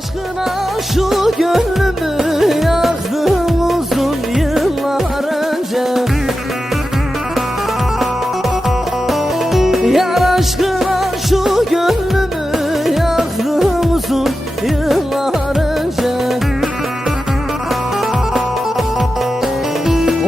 aşkına şu gönlümü yaktın uzun yıllar önce. Yar aşkına şu gönlümü yaktın uzun yıllar önce.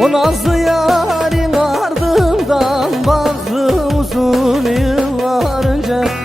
O nazlı yarın ardından baktım uzun yıllar önce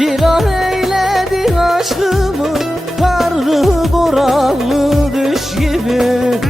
Bir an eyledin aşkımı Karlı boranlı düş gibi.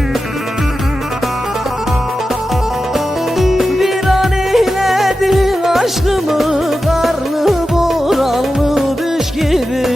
Bir an eyledin aşkımı Karlı boranlı düş gibi.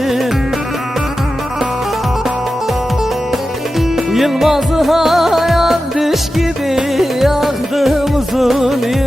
Yılmaz'ı hayal düş gibi Yaktım uzun yıllar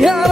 Yar